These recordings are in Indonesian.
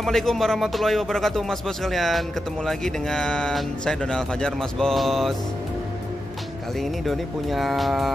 Assalamualaikum warahmatullahi wabarakatuh, Mas Bos kalian. Ketemu lagi dengan saya Donald Fajar, Mas Bos. Kali ini Doni punya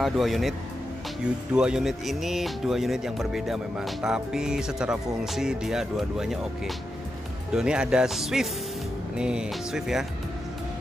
dua unit. Dua unit ini dua unit yang berbeda memang, tapi secara fungsi dia dua-duanya oke. Doni ada Swift, nih Swift ya.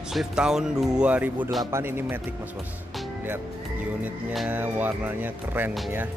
Swift tahun 2008 ini Matic Mas Bos. Lihat unitnya warnanya keren ya.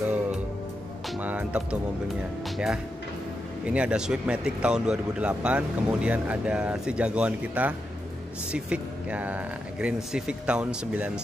Tuh mantap tuh mobilnya ya. Ini ada Swift Matic tahun 2008 kemudian ada si jagoan kita Civic ya Green Civic tahun 91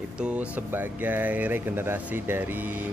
itu sebagai regenerasi dari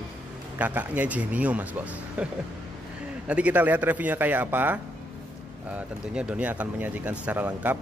kakaknya Genio mas bos. Nanti kita lihat reviewnya kayak apa. Uh, tentunya Doni akan menyajikan secara lengkap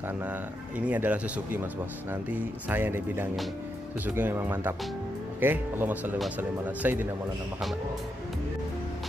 karena ini adalah Suzuki mas bos. Nanti saya di bidangnya nih. Suzuki memang mantap Oke, okay? Allahumma sholli wa sallim ala sayyidina Muhammad. Oke,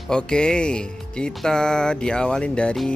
okay, kita diawalin dari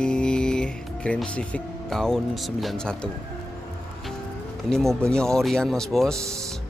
Grand Civic tahun 91. Ini mobilnya Orion Mas Bos.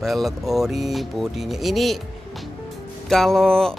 Pelek ori bodinya. Ini kalau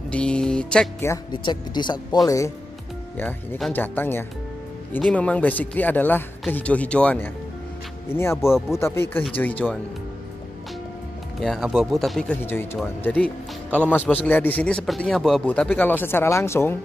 dicek ya, dicek di Satpole ya, ini kan jatang ya. Ini memang basically adalah kehijau-hijauan ya. Ini abu-abu tapi kehijau-hijauan ya abu-abu tapi ke hijau-hijauan. Jadi kalau Mas Bos lihat di sini sepertinya abu-abu, tapi kalau secara langsung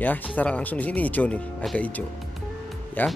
ya secara langsung di sini hijau nih, agak hijau. Ya.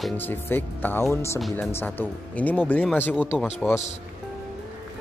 Grand Civic tahun 91. Ini mobilnya masih utuh Mas Bos.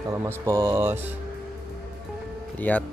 Kalau Mas Bos lihat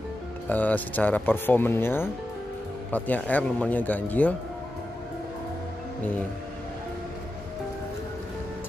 uh, secara performanya platnya R nomornya ganjil. Nih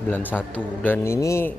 91 dan ini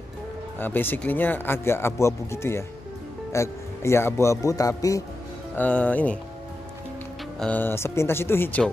uh, basically-nya agak abu-abu gitu ya. Uh, ya abu-abu tapi uh, ini uh, sepintas itu hijau.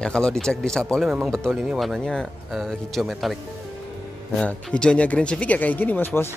Ya kalau dicek di Sapole memang betul ini warnanya uh, hijau metalik. Nah hijaunya Green Civic ya kayak gini mas bos.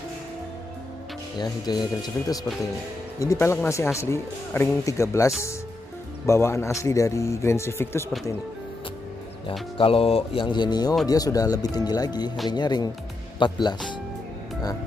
Ya hijaunya Green Civic itu seperti ini. Ini pelek masih asli ring 13 bawaan asli dari Grand Civic itu seperti ini. Ya kalau yang Genio dia sudah lebih tinggi lagi. Ringnya ring 14 nah.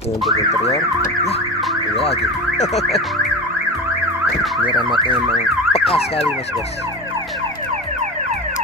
Ini untuk interior. Ya ini lagi. Ini remote memang peka sekali mas bos.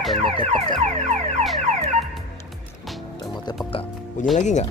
Remote peka. Remote peka. Punya lagi nggak?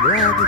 Bunyi lagi.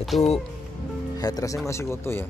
Itu headrestnya masih utuh ya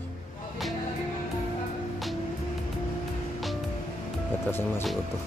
headrestnya masih utuh.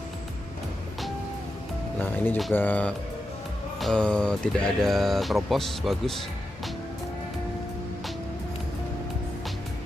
Nah ini juga uh, tidak ada kropos bagus.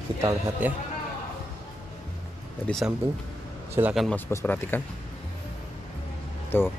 Kita lihat ya. Di samping silakan mas bos perhatikan. Tuh.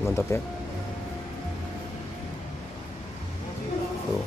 Mantap ya. Tuh.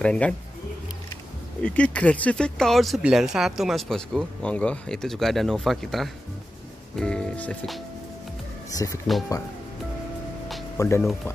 Keren kan? Ini Grand Civic tahun 91 mas bosku. Monggo itu juga ada Nova kita. Di Civic. Civic Nova. Honda Nova.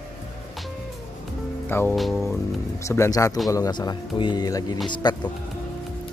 Tahun 91 kalau nggak salah. Wih lagi di spet tuh.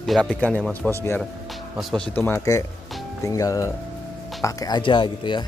Dirapikan ya mas bos biar mas bos itu make tinggal pakai aja gitu ya.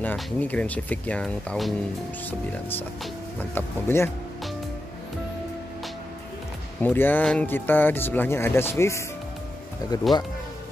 Nah ini Grand Civic yang tahun 91 mantap mobilnya kemudian kita di sebelahnya ada Swift yang kedua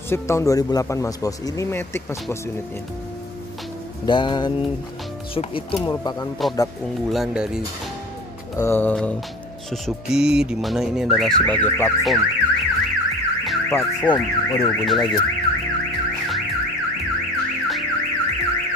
Swift tahun 2008 mas bos. Ini Matic mas bos unitnya. Dan Swift itu merupakan produk unggulan dari uh, Suzuki di mana ini adalah sebagai platform. Platform. Waduh bunyi lagi.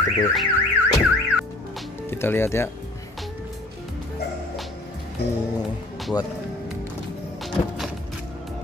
Kedua. kita lihat ya. Hmm, buat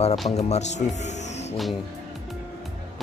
para penggemar Swift ini.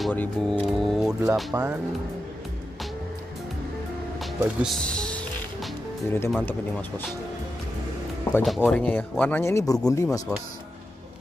2008 bagus. Unitnya mantap ini mas bos. Banyak orinya ya. Warnanya ini burgundi mas bos.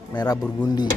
Merah burgundi.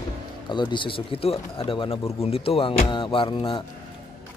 Kalau di Suzuki itu ada warna burgundi tuh warna warna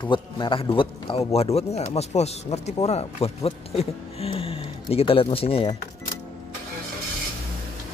duet merah duet. Tahu buah duet nggak mas bos? Ngerti pora buah duet. Ini kita lihat mesinnya ya.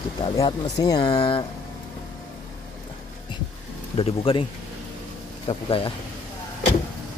Kita lihat mesinnya udah dibuka nih. Kita buka ya.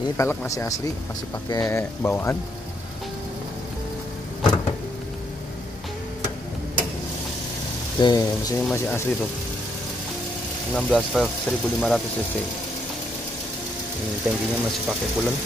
Ini pelek masih asli masih pakai bawaan. Oke mesinnya masih asli tuh. 16 valve 1500 cc. Ini tankinya masih pakai coolant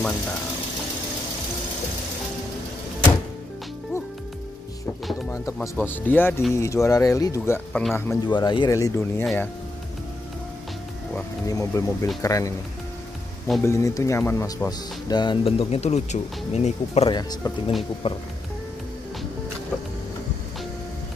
mantap mantap mas bos. Dia di juara rally juga pernah menjuarai rally dunia ya. Wah ini mobil-mobil keren ini. Mobil ini tuh nyaman mas bos. Dan bentuknya tuh lucu. Mini Cooper ya. Seperti Mini Cooper.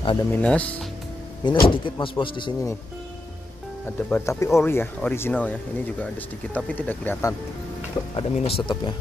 Ada minus. Minus sedikit mas bos di sini nih. Ada bar tapi ori ya. Original ya. Ini juga ada sedikit tapi tidak kelihatan. Ada minus tetap ya.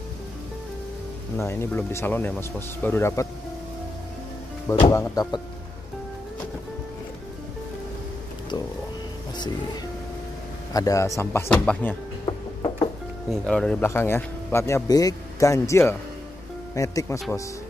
Nah ini belum di salon ya mas bos. Baru dapat baru banget dapat tuh masih ada sampah-sampahnya. Nih kalau dari belakang ya. Platnya B ganjil. Metik mas bos.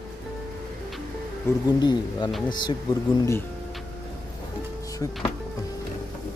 Burgundi warnanya sweep burgundi. Sweep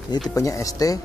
ini tipenya ST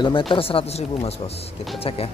kilometer 100.000 mas bos kita cek ya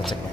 kita cek ya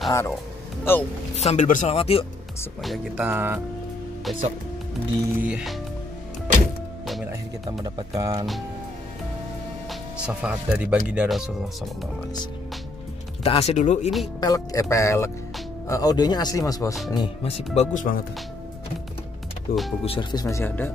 aduh oh sambil bersalawat yuk supaya kita besok di jamin akhir kita mendapatkan syafaat dari baginda Rasulullah SAW. Kita AC dulu. Ini pelek eh pelek. Uh, audionya asli mas bos. Nih masih bagus banget tuh. Tuh bagus servis masih ada.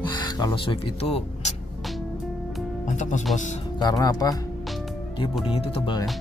Wah kalau Swift itu mantap mas bos. Karena apa? Dia bodinya itu tebal ya.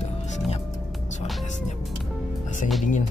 Tuh senyap. Suaranya senyap. AC-nya dingin.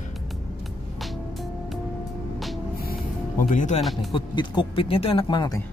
mobilnya tuh enak nih cockpit cockpitnya tuh enak banget nih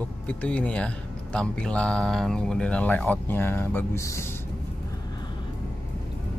cockpit tuh ini ya tampilan kemudian layoutnya bagus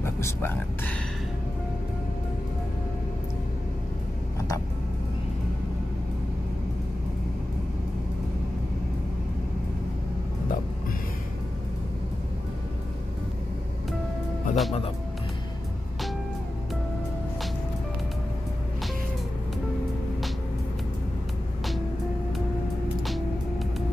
bagus banget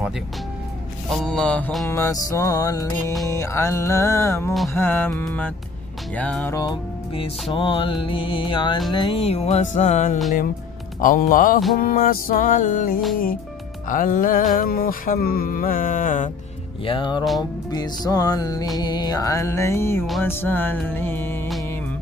Salawat yuk. Allahumma salli ala Muhammad Ya Rabbi salli alaihi wasallim Allahumma salli ala Muhammad Ya Rabbi salli alaihi wasallim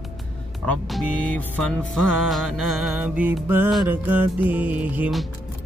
Rabbi fanfa'na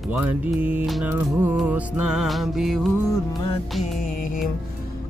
Wadinal husna bihurmatihim.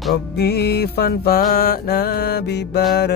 Rabbi fanfa'na Fanfa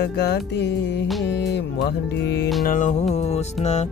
Wahdinal husna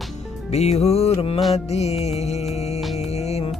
bihurmatihim.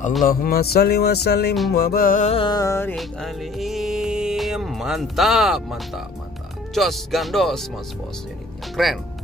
Allahumma salli wa sallim wa barik alim. Mantap, mantap, mantap. Jos gandos mas bos ini Keren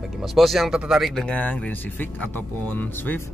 bagi mas bos yang tertarik dengan Green Civic ataupun Swift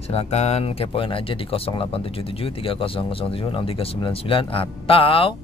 silahkan kepoin aja di 0877 3007 6399 atau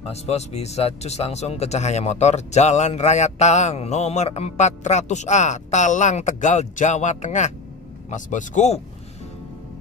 Mas Bos bisa cus langsung ke Cahaya Motor Jalan Raya Talang nomor 400A Talang Tegal Jawa Tengah. Mas Bosku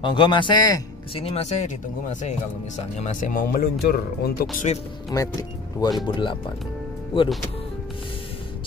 Monggo masih ke sini masih ditunggu masih kalau misalnya masih mau meluncur untuk Swift Matic 2008 Waduh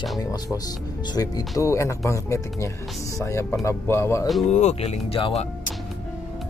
Ciawi mas bos. Swift itu enak banget metiknya. Saya pernah bawa Aduh keliling Jawa.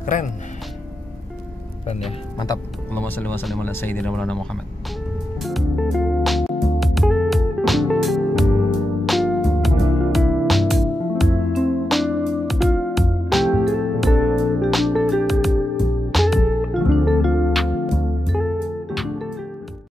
Keren. Keren ya. Mantap. Allahumma salli wa sallim ala Sayyidina Muhammad